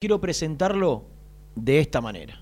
quiero presentarlo de esta manera.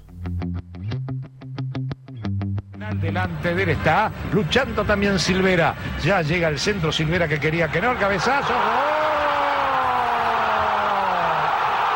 Delante de él está luchando también Silvera. Ya llega el centro Silvera que quería que no, el cabezazo.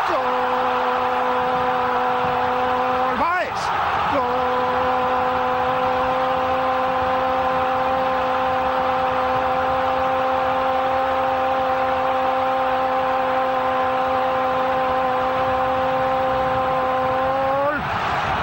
¡Gol! ¡Baez! ¡Gol!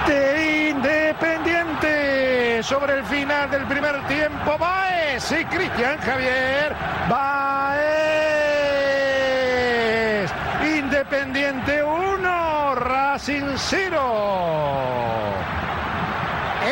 de Independiente sobre el final del primer tiempo. Baez y Cristian Javier. Baez. Independiente 1, Racing 0.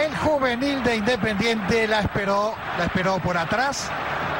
El juvenil de Independiente la esperó, la esperó por atrás.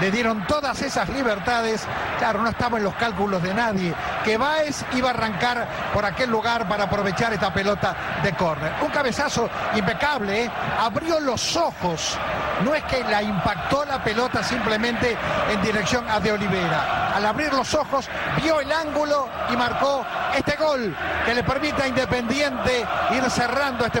Le dieron todas esas libertades. Claro, no estaba en los cálculos de nadie. Que Baez iba a arrancar por aquel lugar para aprovechar esta pelota de córner. Un cabezazo impecable, ¿eh? abrió los ojos. No es que la impactó la pelota simplemente en dirección a De Olivera. Al abrir los ojos, vio el ángulo y marcó este gol que le permite a Independiente ir cerrando este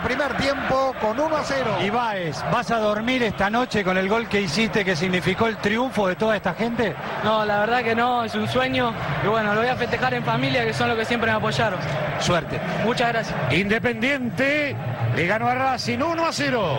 primer tiempo con 1 a 0. Y Baez, ¿vas a dormir esta noche con el gol que hiciste que significó el triunfo de toda esta gente? No, la verdad que no, es un sueño y bueno, lo voy a festejar en familia que son los que siempre me apoyaron. Suerte. Muchas gracias. Independiente le ganó a Racing 1 a 0.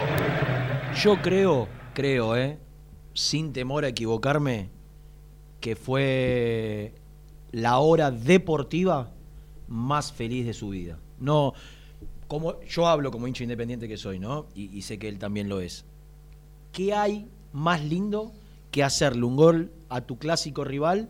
Yo creo, creo, ¿eh? sin temor a equivocarme, que fue la hora deportiva más feliz de su vida. No, como yo hablo como hincha independiente que soy, ¿no? Y, y sé que él también lo es. ¿Qué hay más lindo que hacerle un gol a tu clásico rival,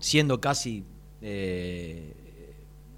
siendo casi eh,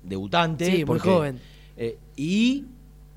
debutante? Sí, muy joven. eh, y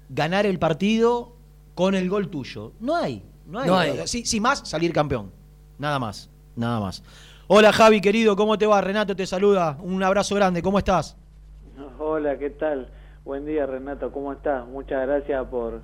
ganar el partido con el gol tuyo. No hay, no hay. No hay. Sí, sí, más salir campeón. Nada más, nada más. Hola Javi, querido, ¿cómo te va? Renato te saluda. Un abrazo grande, ¿cómo estás? Hola, ¿qué tal? Buen día, Renato, ¿cómo estás? Muchas gracias por,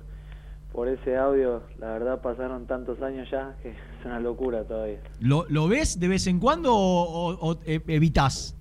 por ese audio. La verdad pasaron tantos años ya que es una locura todavía. ¿Lo, lo ves de vez en cuando o, o- o e- evitas?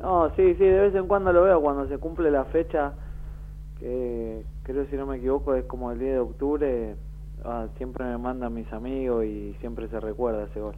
No, sí, sí, de vez en cuando lo veo cuando se cumple la fecha, que creo si no me equivoco es como el 10 de octubre, ah, siempre me mandan mis amigos y siempre se recuerda ese gol.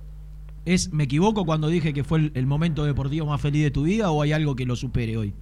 ¿Es, ¿Me equivoco cuando dije que fue el, el momento deportivo más feliz de tu vida o hay algo que lo supere hoy?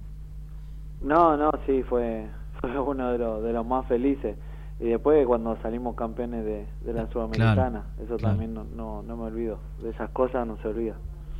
No, no, sí, fue, fue uno de los, de los más felices. Y después cuando salimos campeones de, de la Sudamericana, eso claro. también no, no, no me olvido. De esas cosas no se olvida.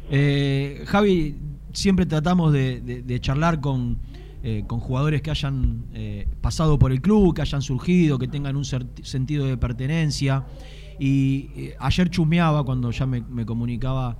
Eh, Javi, siempre tratamos de, de- de charlar con, eh, con jugadores que hayan eh, pasado por el club, que hayan surgido, que tengan un sentido de pertenencia. Y eh, ayer chumeaba, cuando ya me, me comunicaba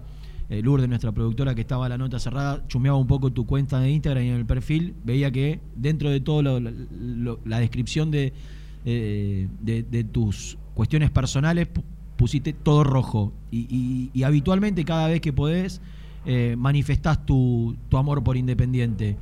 eh, Lourdes, nuestra productora, que estaba la nota cerrada, chumeaba un poco tu cuenta de Instagram y en el perfil veía que dentro de todo la descripción de, eh, de, de tus cuestiones personales pu- pusiste todo rojo y, habitualmente cada vez que podés eh, manifestás tu, tu amor por Independiente.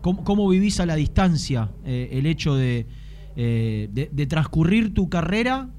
¿cómo, cómo vivís a la distancia el hecho de, de transcurrir tu carrera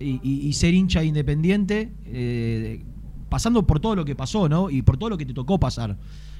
y, y- ser hincha de Independiente, eh, pasando por todo lo que pasó, ¿no? Y por todo lo que te tocó pasar.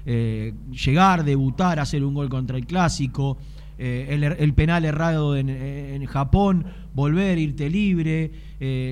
Eh, llegar, debutar, hacer un gol contra el clásico, eh, el, penal errado en, Japón, volver, irte libre,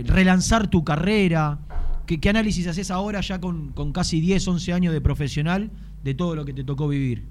relanzar tu carrera. ¿Qué, qué análisis haces ahora ya con, con casi 10, 11 años de profesional de todo lo que te tocó vivir?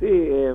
Sí,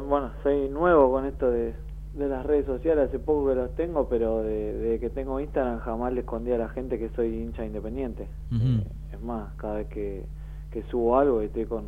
bueno, soy nuevo con esto de, de las redes sociales, hace poco que los tengo, pero de, de que tengo Instagram jamás le escondí a la gente que soy hincha independiente. Eh, es más, cada vez que, que subo algo y estoy con,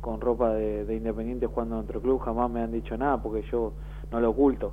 con ropa de, de independiente jugando en otro club, jamás me han dicho nada porque yo no lo oculto.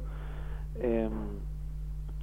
Eh,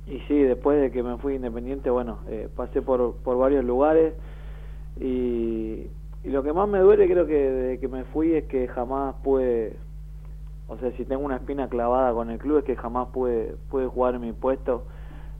y sí, después de que me fui independiente, bueno, eh, pasé por, por varios lugares y, y lo que más me duele creo que desde que me fui es que jamás pude, o sea, si tengo una espina clavada con el club es que jamás pude, pude jugar en mi puesto.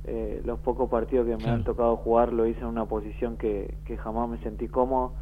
Eh, los pocos partidos que me Claro. han tocado jugar lo hice en una posición que, que jamás me sentí cómodo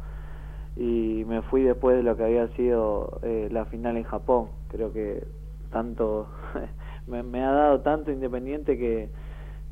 y me fui después de lo que había sido eh, la final en Japón. Creo que tanto me, me ha dado tanto Independiente que,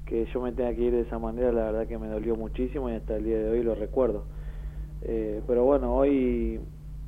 que yo me tenga que ir de esa manera, la verdad que me dolió muchísimo y hasta el día de hoy lo recuerdo. Eh, pero bueno, hoy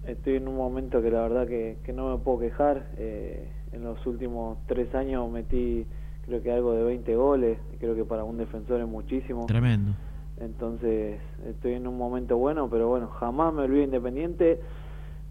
estoy en un momento que la verdad que, que no me puedo quejar. Eh, en los últimos tres años metí creo que algo de 20 goles, creo que para un defensor es muchísimo. Tremendo. Entonces estoy en un momento bueno, pero bueno, jamás me olvido Independiente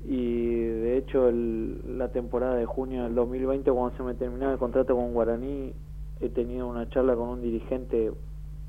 y de hecho el, la temporada de junio del 2020 cuando se me terminó el contrato con Guaraní he tenido una charla con un dirigente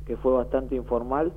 que fue bastante informal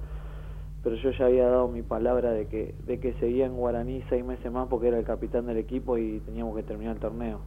pero yo ya había dado mi palabra de que de que seguía en Guaraní seis meses más porque era el capitán del equipo y teníamos que terminar el torneo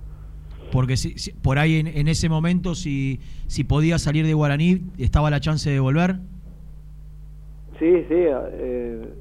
porque si, si- por ahí en, en ese momento si si podía salir de Guaraní estaba la chance de volver Sí, sí, eh,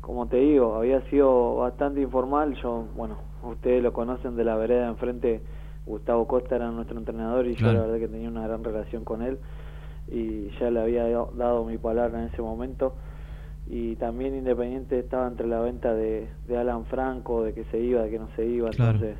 como te digo, había sido bastante informal. Yo, bueno, ustedes lo conocen de la vereda de enfrente. Gustavo Costa era nuestro entrenador y Claro. yo la verdad que tenía una gran relación con él y ya le había dado- dado mi palabra en ese momento. Y también Independiente estaba entre la venta de, de Alan Franco, de que se iba, de que no se iba. Claro. Entonces,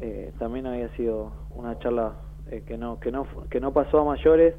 eh, también había sido una charla eh, que no que no que no pasó a mayores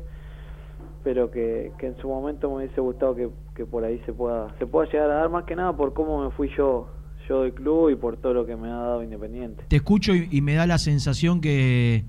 pero que, que en su momento me hubiese gustado que, que por ahí se pueda se pueda llegar a dar más que nada por cómo me fui yo yo del club y por todo lo que me ha dado Independiente. te escucho y, y me da la sensación que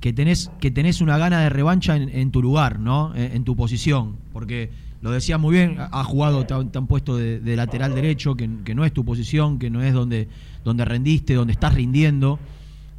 que tenés que tenés una gana de revancha en, en tu lugar, ¿no? En, en tu posición, porque lo decía muy bien, ha ha jugado te han, puesto de, de lateral derecho, que, no es tu posición, que no es donde donde rendiste, donde estás rindiendo,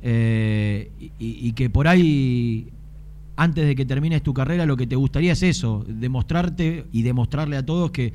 eh, y, que por ahí antes de que termines tu carrera lo que te gustaría es eso, demostrarte y demostrarle a todos que,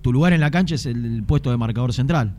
tu lugar en la cancha es el, puesto de marcador central.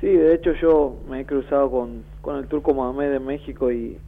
Sí, de hecho yo me he cruzado con, con el turco Mohamed de México y,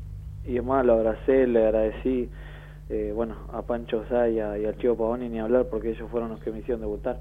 y además lo le agradecí, eh, bueno, a Pancho Zaya y al Chivo Pavoni ni hablar porque ellos fueron los que me hicieron debutar,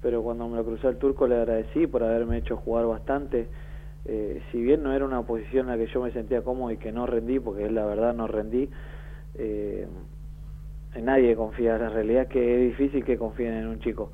pero cuando me lo cruzé al turco le agradecí por haberme hecho jugar bastante, eh, si bien no era una posición en la que yo me sentía cómodo y que no rendí, porque es la verdad no rendí, eh, nadie confía, la realidad es que es difícil que confíen en un chico.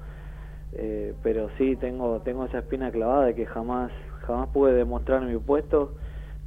Eh, pero sí tengo tengo esa espina clavada de que jamás jamás pude demostrar mi puesto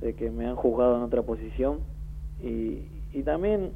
de que me han juzgado en otra posición. Y, y también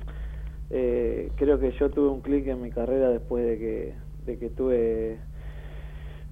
eh, creo que yo tuve un clic en mi carrera después de que de que tuve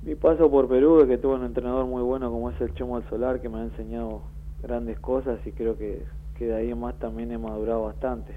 mi paso por Perú que tuve un entrenador muy bueno como es el Chemo del Solar que me ha enseñado grandes cosas y creo que, que de ahí más también he madurado bastante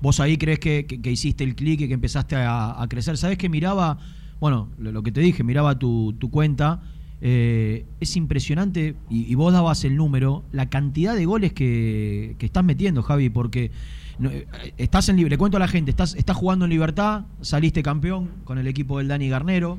Vos ahí crees que, que- hiciste el clic y que empezaste a, crecer. ¿Sabés que miraba, bueno, lo, que te dije, miraba tu, tu cuenta? eh, es impresionante, y, y vos dabas el número, la cantidad de goles que, que estás metiendo, Javi, porque no, eh, estás en libre, le cuento a la gente, estás, estás jugando en libertad, saliste campeón con el equipo del Dani Garnero,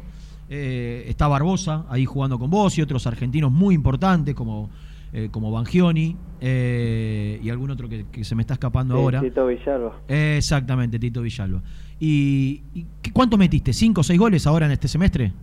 eh, está Barbosa ahí jugando con vos y otros argentinos muy importantes como, eh, como Bangioni eh, y algún otro que, que se me está escapando Sí, ahora. Tito Villalba Exactamente, Tito Villalba. ¿Y, y cuánto metiste? ¿Cinco o seis goles ahora en este semestre?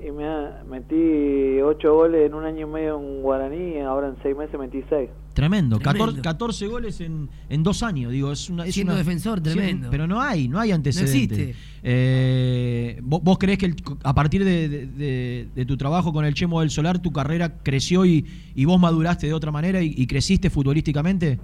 Y me metí ocho goles en un año y medio en Guaraní y ahora en seis meses metí seis. Tremendo. Tremendo. 14, 14 goles en, en dos años. Digo, es una, es Siendo una- defensor, Sí, tremendo. pero no hay, no hay antecedentes. existe. Eh, ¿vos, vos creés que el- a partir de, de- de- de tu trabajo con el Chemo del Solar, tu carrera creció y, y vos maduraste de otra manera y, y creciste futbolísticamente?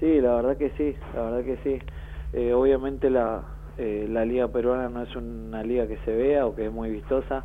Sí, la verdad que sí, la verdad que sí. Eh, obviamente la, eh, la liga peruana no es una liga que se vea o que es muy vistosa,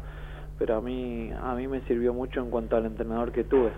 pero a mí a mí me sirvió mucho en cuanto al entrenador que tuve.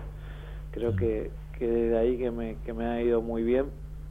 Creo que, que desde ahí que me, que me ha ido muy bien.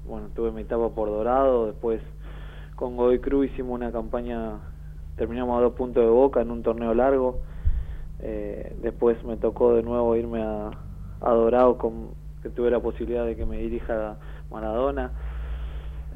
Bueno, tuve mi etapa por Dorado, después con Godoy Cruz hicimos una campaña, terminamos a dos puntos de boca en un torneo largo. Eh, después me tocó de nuevo irme a, a Dorado, con, que tuve la posibilidad de que me dirija Maradona.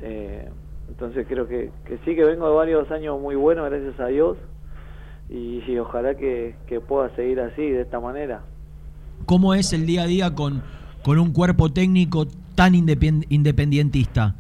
Eh, entonces creo que, que sí, que vengo de varios años muy buenos, gracias a Dios. Y, ojalá que, que pueda seguir así, de esta manera. ¿Cómo es el día a día con, con un cuerpo técnico tan independ- independientista?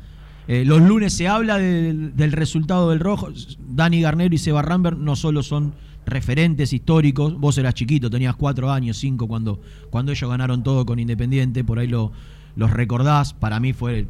Eh, los lunes se habla del, resultado del rojo. Dani Garnero y Seba Rambert no solo son referentes históricos, vos eras chiquito, tenías cuatro años, cinco cuando, cuando ellos ganaron todo con Independiente, por ahí lo, los recordás. Para mí fue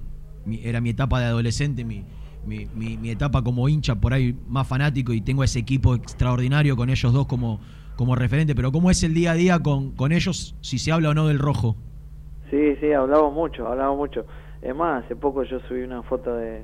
era mi etapa de adolescente, mi, mi, mi- mi etapa como hincha por ahí más fanático y tengo ese equipo extraordinario con ellos dos como, como referente. Pero ¿cómo es el día a día con, con ellos si se habla o no del rojo? Sí, sí, hablamos mucho, hablamos mucho. Es más, hace poco yo subí una foto de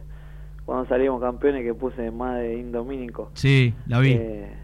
cuando salimos campeones que puse más de Indomínico. Sí, la vi. Eh,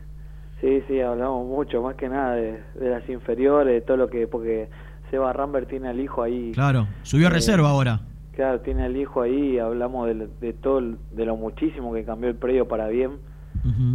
Sí, sí, hablamos mucho, más que nada de, de las inferiores, de todo lo que, porque Seba Rambert tiene al hijo ahí. Claro, subió a Eh, reserva ahora. Claro, tiene al hijo ahí y hablamos de, de todo, de lo muchísimo que cambió el predio para bien,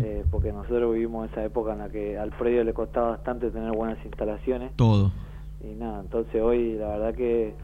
eh, porque nosotros vivimos esa época en la que al predio le costaba bastante tener buenas instalaciones. Todo. Y nada, entonces hoy la verdad que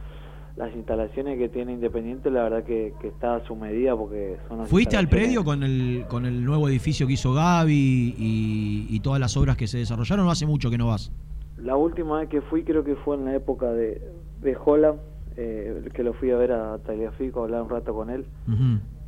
las instalaciones que tiene Independiente, la verdad que, que está a su medida porque son las ¿Fuiste al predio con el, con el nuevo edificio que hizo Gaby y, y todas las obras que se desarrollaron o hace mucho que no vas? La última vez que fui creo que fue en la época de, de Holland, eh, que lo fui a ver a Tagliafico, a hablar un rato con él,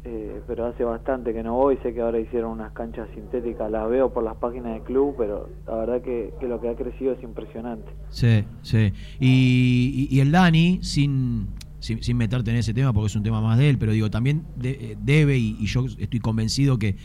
eh, pero hace bastante que no voy, sé que ahora hicieron unas canchas sintéticas, las veo por las páginas del club, pero la verdad que, que lo que ha crecido es impresionante. Sí, sí. Y, y- y el Dani, sin, sin, sin meterte en ese tema porque es un tema más de él, pero digo, también de- eh, debe, y, y yo estoy convencido que,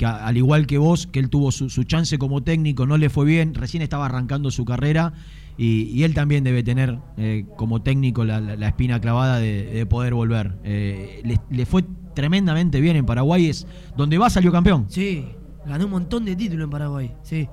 que a- al igual que vos, que él tuvo su, su chance como técnico, no le fue bien, recién estaba arrancando su carrera. Y, y él también debe tener eh, como técnico la, la- la espina clavada de, de poder volver. Eh, le, le fue tremendamente bien en Paraguay, es donde va salió campeón. Sí, ganó un montón de títulos en Paraguay. Sí,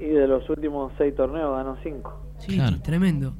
Y de los últimos seis torneos ganó cinco. sí, Claro. tremendo.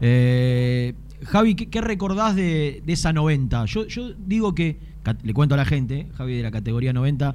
Eh, Javi, ¿qué, qué recordás de, de esa 90? Yo, yo digo que, le cuento a la gente, Javi de la categoría 90,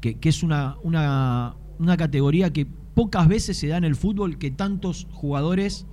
que, que es una, una, una categoría que pocas veces se da en el fútbol que tantos jugadores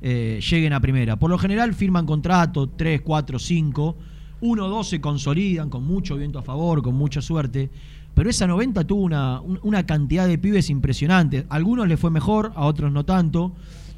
eh, lleguen a primera. Por lo general firman contrato, 3, 4, 5, uno o dos se consolidan con mucho viento a favor, con mucha suerte. Pero esa 90 tuvo una, un- una cantidad de pibes impresionantes. A algunos les fue mejor, a otros no tanto.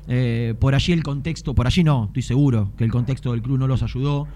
Eh, por allí el contexto, por allí no, estoy seguro que el contexto del club no los ayudó.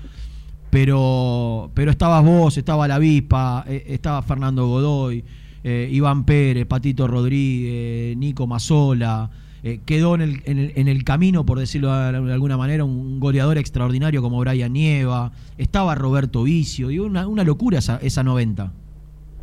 Pero, pero estabas vos, estaba la Vispa, eh, estaba Fernando Godoy, eh, Iván Pérez, Patito Rodríguez, Nico Mazola. eh, quedó en el, en, el, en el camino, por decirlo de alguna manera, un goleador extraordinario como Brian Nieva. Estaba Roberto Vicio. Y una, una locura esa, esa 90.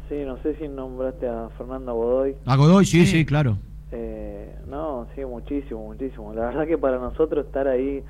Sí, no sé si nombraste a Fernando Godoy. A Godoy, sí, Sí. sí, claro. Eh, no, sí, muchísimo, muchísimo. La verdad que para nosotros estar ahí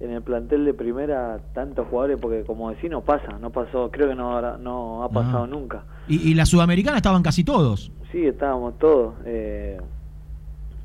en el plantel de primera, tantos jugadores, porque como decís, no pasa, no pasó, creo que no, no ha pasado nunca. Y, y la Sudamericana estaban casi todos. Sí, estábamos todos. eh,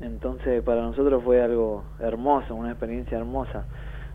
entonces para nosotros fue algo hermoso, una experiencia hermosa.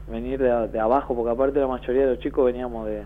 Venir de, de abajo, porque aparte la mayoría de los chicos veníamos de,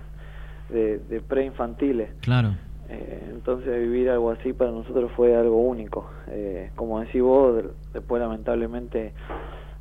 de, de preinfantiles. Claro. Eh, entonces vivir algo así para nosotros fue algo único. Eh, como decís vos, de- después lamentablemente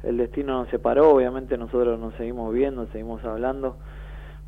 el destino nos separó, obviamente nosotros nos seguimos viendo, seguimos hablando,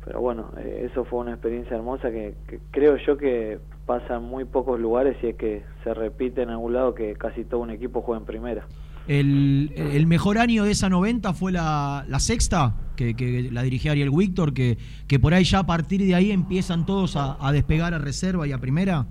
pero bueno, eh, eso fue una experiencia hermosa que, que creo yo que pasa en muy pocos lugares y es que se repite en algún lado que casi todo un equipo juega en primera. El, el mejor año de esa 90 fue la, la sexta, que, que la dirigía Ariel Víctor, que, que por ahí ya a partir de ahí empiezan todos a, a despegar a reserva y a primera.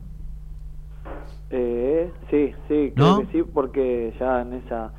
Eh, sí, sí, creo ¿No? que sí, porque ya en esa...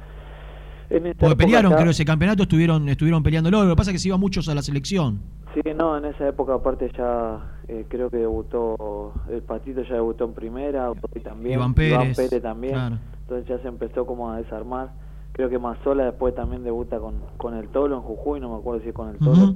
En Porque época pelearon, ya- creo, ese campeonato estuvieron, estuvieron peleándolo. Lo que pasa es que se iban muchos a la selección. Sí, no, en esa época aparte ya eh, creo que debutó, el Patito ya debutó en primera, Godoy también, Iván Pérez, también, claro. entonces ya se empezó como a desarmar. Creo que Mazola después también debuta con, con el Tolo en Jujuy, no me acuerdo si es con el Tolo.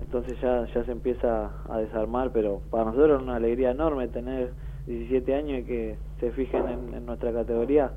Entonces ya, ya se empieza a desarmar, pero para nosotros es una alegría enorme tener 17 años y que se fijen en, en nuestra categoría.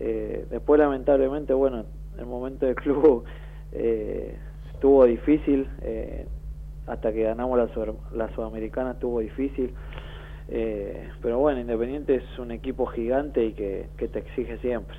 Eh, después lamentablemente, bueno, el momento del club eh, estuvo difícil, eh, hasta que ganamos la, la Sudamericana estuvo difícil, eh, pero bueno, Independiente es un equipo gigante y que, te exige siempre.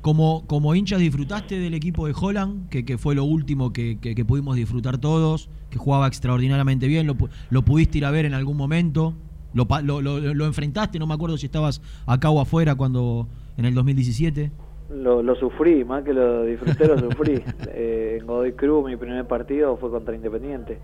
Como, como hinchas disfrutaste del equipo de Holland, que, que fue lo último que, que- que pudimos disfrutar todos, que jugaba extraordinariamente bien, lo, lo pudiste ir a ver en algún momento, lo, lo- lo enfrentaste, no me acuerdo si estabas acá o afuera cuando en el 2017. Lo, lo sufrí, más que lo disfruté, lo sufrí. Eh, en Godoy Cruz mi primer partido fue contra Independiente,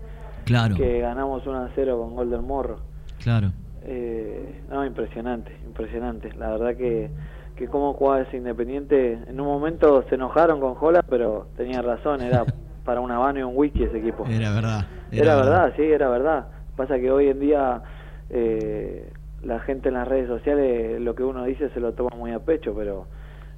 Claro, que ganamos 1 a 0 con gol del Morro. claro. Eh, no, impresionante, impresionante. La verdad que, que cómo jugaba ese Independiente, en un momento se enojaron con Jola, pero tenía razón, era para un habano y un whisky ese equipo. Era verdad. Era, verdad, sí, era verdad. Pasa que hoy en día eh, la gente en las redes sociales lo que uno dice se lo toma muy a pecho, pero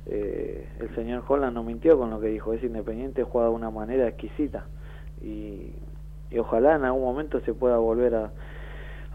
eh, el señor Holland no mintió con lo que dijo, es independiente, juega de una manera exquisita. Y, y ojalá en algún momento se pueda volver a,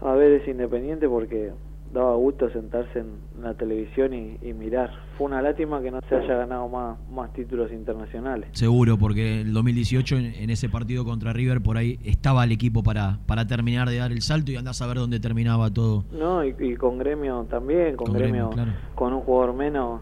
a ver ese independiente porque daba gusto sentarse en la televisión y, y mirar. Fue una lástima que no se haya ganado más, más títulos internacionales. Seguro, porque el 2018 en, en ese partido contra River por ahí estaba el equipo para, para terminar de dar el salto y andás a ver dónde terminaba todo. No, y, y con Gremio también, con, Con Gremio, Gremio, claro. con un jugador menos,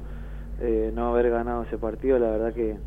eh, no haber ganado ese partido, la verdad que,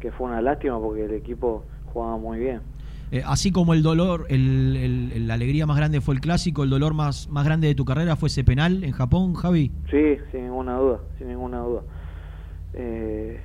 que fue una lástima porque el equipo jugaba muy bien. Eh, así como el dolor, el, la alegría más grande fue el clásico, el dolor más, más grande de tu carrera fue ese penal en Japón, Javi. Sí, sin ninguna duda, sin ninguna duda. Eh,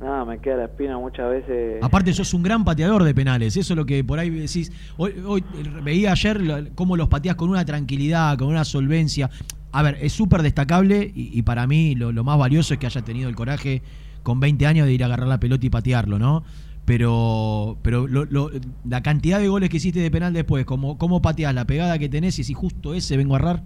nada, me queda la espina muchas veces. Aparte sos un gran pateador de penales, eso es lo que por ahí decís. Hoy, hoy veía ayer cómo los pateás con una tranquilidad, con una solvencia. A ver, es súper destacable y, y para mí lo, lo más valioso es que haya tenido el coraje con 20 años de ir a agarrar la pelota y patearlo, ¿no? Pero, pero lo- lo- la cantidad de goles que hiciste de penal después, cómo, cómo pateás la pegada que tenés y si justo ese vengo a errar.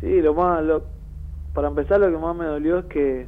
Sí, lo más, lo, para empezar lo que más me dolió es que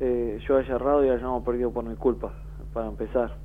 eh, yo haya errado y hayamos perdido por mi culpa, para empezar.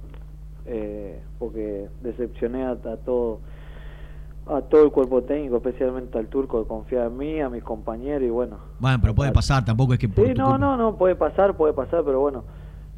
Eh, porque decepcioné a, a todo a todo el cuerpo técnico, especialmente al turco que confía en mí, a mis compañeros y bueno. Bueno, pero puede pasar, tampoco es que por Sí, no, culpa. no, no, puede pasar, puede pasar, pero bueno,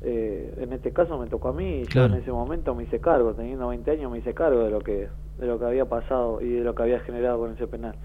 eh, en este caso me tocó a mí y Claro. yo en ese momento me hice cargo, teniendo 20 años me hice cargo de lo que de lo que había pasado y de lo que había generado con ese penal.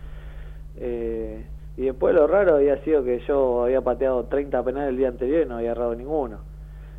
Eh, y después lo raro había sido que yo había pateado 30 penales el día anterior y no había errado ninguno.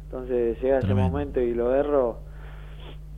Entonces llega ese momento y lo erro,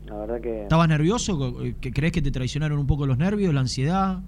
la verdad que... ¿Estabas nervioso? ¿Que ¿Crees que te traicionaron un poco los nervios, la ansiedad?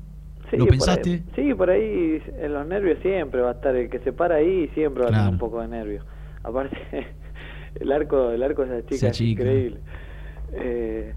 Sí, ¿Lo por pensaste? ahí- sí, por ahí en los nervios siempre va a estar el que se para ahí siempre va a tener un poco de nervios. Aparte el arco el arco de esa chica Se es increíble. Eh,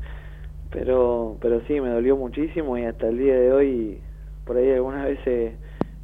pero pero sí me dolió muchísimo y hasta el día de hoy por ahí algunas veces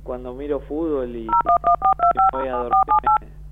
cuando miro fútbol y, voy a dormir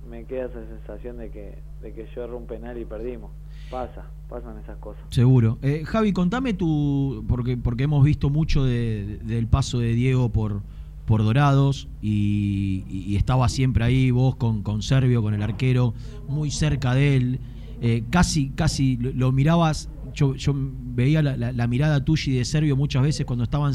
me, me queda esa sensación de que de que yo erré un penal y perdimos. Pasa, pasan esas cosas. Seguro. Eh, Javi, contame tu. Porque, porque hemos visto mucho de- del paso de Diego por, por Dorados y, estaba siempre ahí vos con, con Servio, con el arquero, muy cerca de él. Eh, casi, casi lo, mirabas. Yo, yo veía la, mirada tuya de Servio muchas veces cuando estaban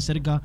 cerca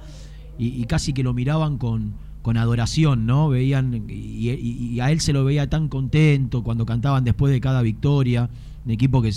y, casi que lo miraban con, con adoración, ¿no? Veían, y, a él se lo veía tan contento cuando cantaban después de cada victoria. Un equipo que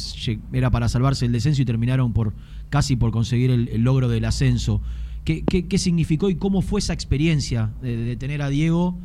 era para salvarse el descenso y terminaron por casi por conseguir el logro del ascenso. ¿Qué, qué, qué significó y cómo fue esa experiencia de, de tener a Diego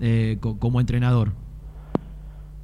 eh, co- como entrenador?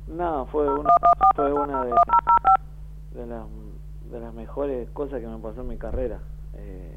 No, fue una, fue una de, de, las, de las mejores cosas que me pasó en mi carrera. Eh,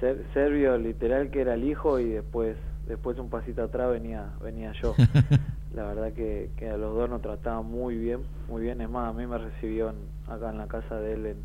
ser, Servio literal que era el hijo y después después un pasito atrás venía venía yo. La verdad que, que a los dos nos trataban muy bien, muy bien. Es más, a mí me recibió en- acá en la casa de él en,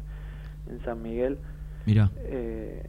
en San Miguel. Mira, Eh,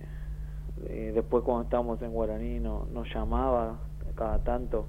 eh, después cuando estábamos en Guaraní no, nos llamaba cada tanto.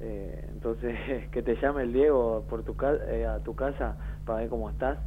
Eh, entonces, que te llame el Diego por tu ca- eh, a tu casa para ver cómo estás,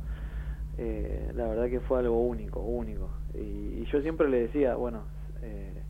eh, la verdad que fue algo único, único. Y, y yo siempre le decía, bueno, eh,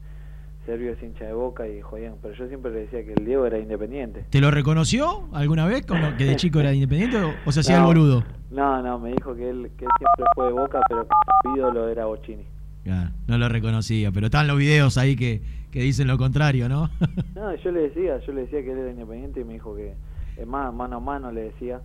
Servio es hincha de boca y jodían, pero yo siempre le decía que el Diego era independiente. ¿te lo reconoció alguna vez con lo que de chico era independiente o, o se hacía el No, boludo? No, no, me dijo que él, que él siempre fue de boca, pero que su ídolo era Bocini. Claro, no lo reconocía, pero están los videos ahí que, que dicen lo contrario, ¿no? No, yo le decía, yo le decía que él era independiente y me dijo que, es más, mano a mano le decía,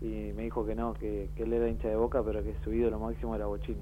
y me dijo que no, que, que él era hincha de boca, pero que su ídolo máximo era Bocini.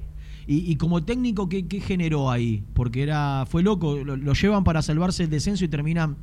Y, y como técnico, ¿qué, qué generó ahí? Porque era fue loco, lo, lo llevan para salvarse el descenso y terminan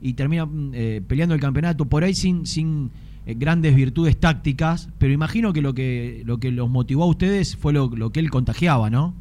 y terminan eh, peleando el campeonato por ahí sin, sin eh, grandes virtudes tácticas, pero imagino que lo que lo que los motivó a ustedes fue lo, lo que él contagiaba, ¿no?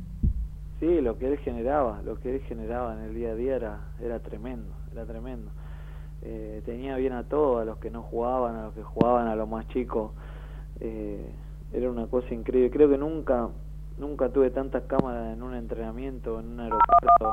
Sí, lo que él generaba, lo que él generaba en el día a día era, era tremendo, era tremendo. Eh, tenía bien a todos, a los que no jugaban, a los que jugaban, a los más chicos. Eh, era una cosa increíble. Creo que nunca, nunca tuve tantas cámaras en un entrenamiento, en un aeropuerto.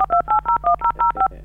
Eh,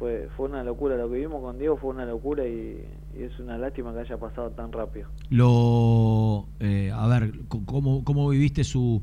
fue, fue una locura. Lo que vimos con Diego fue una locura y, es una lástima que haya pasado tan rápido. Lo eh, a ver, ¿cómo, cómo viviste su,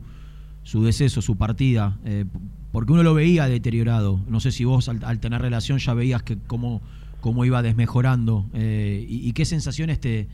su deceso, su partida? Eh, porque uno lo veía deteriorado. No sé si vos al, tener relación ya veías que cómo, cómo iba desmejorando. Eh, y, qué sensaciones te,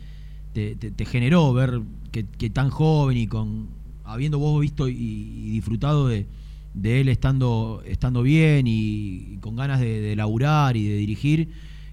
te, generó ver que, tan joven y con habiendo vos visto y, y disfrutado de, de él estando, estando bien y, y con ganas de, de laburar y de dirigir,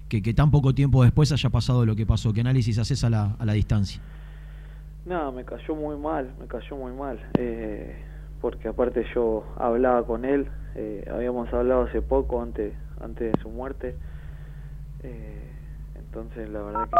que, que tan poco tiempo después haya pasado lo que pasó. ¿Qué análisis haces a la, a la distancia? No, me cayó muy mal, me cayó muy mal. Eh, porque aparte yo hablaba con él, eh, habíamos hablado hace poco, antes, antes de su muerte. Eh, entonces la verdad que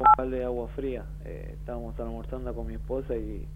un balde de agua fría. Eh, estábamos almorzando con mi esposa y,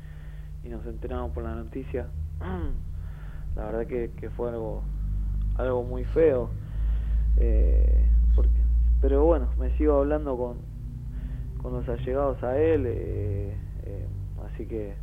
y nos enteramos por la noticia. la verdad que, que fue algo, algo muy feo. Eh, porque, pero bueno, me sigo hablando con, con los allegados a él, eh, eh, así que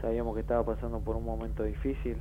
sabíamos que estaba pasando por un momento difícil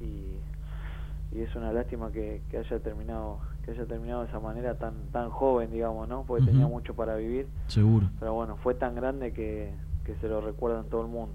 y, y es una lástima que, que haya terminado que haya terminado de esa manera tan tan joven digamos no porque tenía mucho para vivir Seguro. pero bueno fue tan grande que, que se lo recuerdan todo el mundo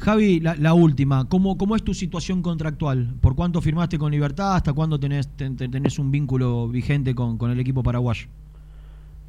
Javi, la, la última, ¿cómo, ¿cómo es tu situación contractual? ¿Por cuánto firmaste con Libertad? ¿Hasta cuándo tenés, ten- ten- tenés un vínculo vigente con, con el equipo paraguayo?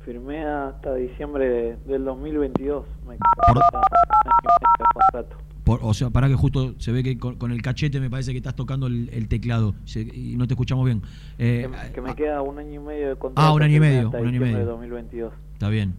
firmé hasta diciembre de- del 2022 me Por- un año Por- o sea, para que justo se ve que con, con el cachete me parece que estás tocando el, el teclado se- y no te escuchamos bien. Eh, que, que me queda un año y medio de contrato Ah, un año y medio, un año y de medio. 2022 Está bien.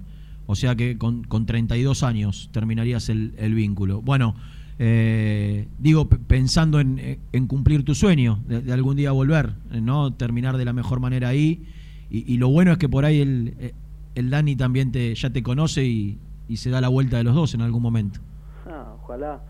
O sea que con, con 32 años terminarías el, el vínculo. Bueno, eh, digo, pensando en, en cumplir tu sueño, de, de algún día volver, eh, ¿no? Terminar de la mejor manera ahí. Y, y lo bueno es que por ahí el, eh, el Dani también te, ya te conoce y, y se da la vuelta de los dos en algún momento. Ah, ojalá,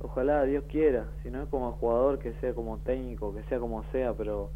ojalá Dios quiera, si no es como jugador, que sea como técnico, que sea como sea, pero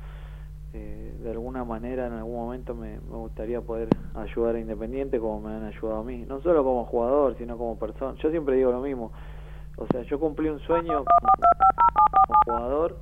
eh, de alguna manera en algún momento me, gustaría poder ayudar a Independiente como me han ayudado a mí, no solo como jugador, sino como persona. Yo siempre digo lo mismo, o sea, yo cumplí un sueño como, jugador,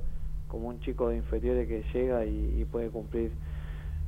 como un chico de inferiores que llega y puede cumplir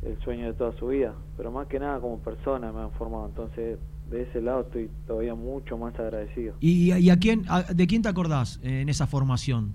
el sueño de toda su vida, pero más que nada como persona me han formado, entonces de ese lado estoy todavía mucho más agradecido. ¿Y, y a quién, a- de quién te acordás en esa formación?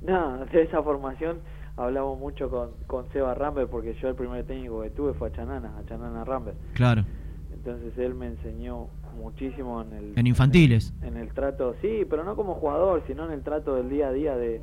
No, de esa formación hablamos mucho con, con Seba Rambert porque yo el primer técnico que tuve fue a Chanana, a Chanana Rambert. Claro. Entonces él me enseñó muchísimo en el... En infantiles. En el, trato, sí, pero no como jugador, sino en el trato del día a día de,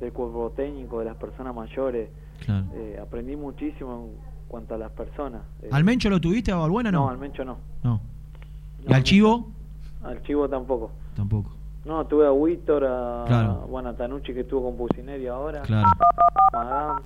del cuerpo técnico, de las personas mayores. Claro. Eh, aprendí muchísimo en cuanto a las personas. Eh, ¿Al Mencho lo tuviste a Balbuena? No, No, al Mencho no. No. ¿Y No, al Chivo? Al Chivo tampoco. Tampoco. No, tuve a Víctor, a, Claro. bueno, a Tanucci que estuvo con Pusineri ahora. Claro. Madame.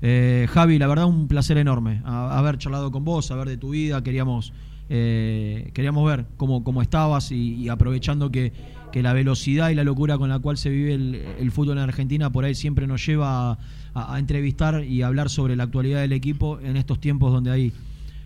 Eh, Javi, la verdad un placer enorme haber charlado con vos, saber de tu vida, queríamos, eh, queríamos ver cómo, cómo estabas y, aprovechando que, que la velocidad y la locura con la cual se vive el, fútbol en Argentina por ahí siempre nos lleva a entrevistar y hablar sobre la actualidad del equipo en estos tiempos donde hay,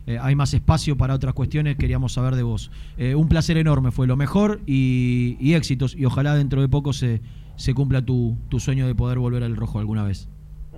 eh, hay más espacio para otras cuestiones, queríamos saber de vos. Eh, un placer enorme, fue lo mejor y, y éxitos y ojalá dentro de poco se, se cumpla tu, tu sueño de poder volver al rojo alguna vez.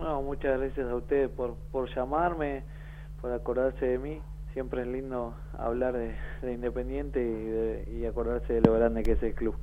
No, muchas gracias a ustedes por, por llamarme, por acordarse de mí. Siempre es lindo hablar de, de Independiente y, acordarse de lo grande que es el club.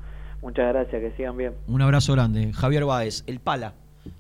Muchas gracias, que sigan bien. Un abrazo grande. Javier Báez, el pala,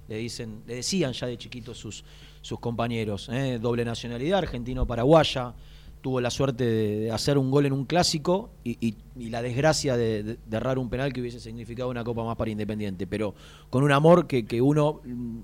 le dicen, le decían ya de chiquitos sus, sus compañeros, ¿eh? doble nacionalidad, argentino-paraguaya, tuvo la suerte de, hacer un gol en un clásico y, la desgracia de, de- errar un penal que hubiese significado una copa más para Independiente, pero con un amor que, uno, mm,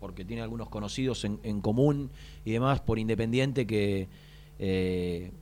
porque tiene algunos conocidos en común y demás, por Independiente que... eh,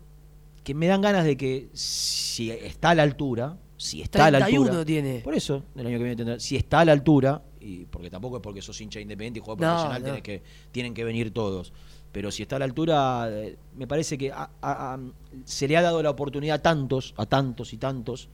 que me dan ganas de que si está a la altura, si está a la 31 altura, tiene. por eso, el año que viene tendrá, si está a la altura, y porque tampoco es porque sos hincha independiente y jugador No, profesional, no. tenés que, tienen que venir todos. Pero si está a la altura, eh, me parece que a- a- a- se le ha dado la oportunidad a tantos, a tantos y tantos,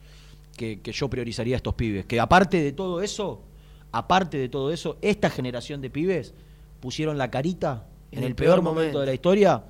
que, que yo priorizaría a estos pibes. Que aparte de todo eso, aparte de todo eso, esta generación de pibes pusieron la carita en, el, peor, momento de la historia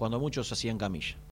cuando muchos hacían camilla.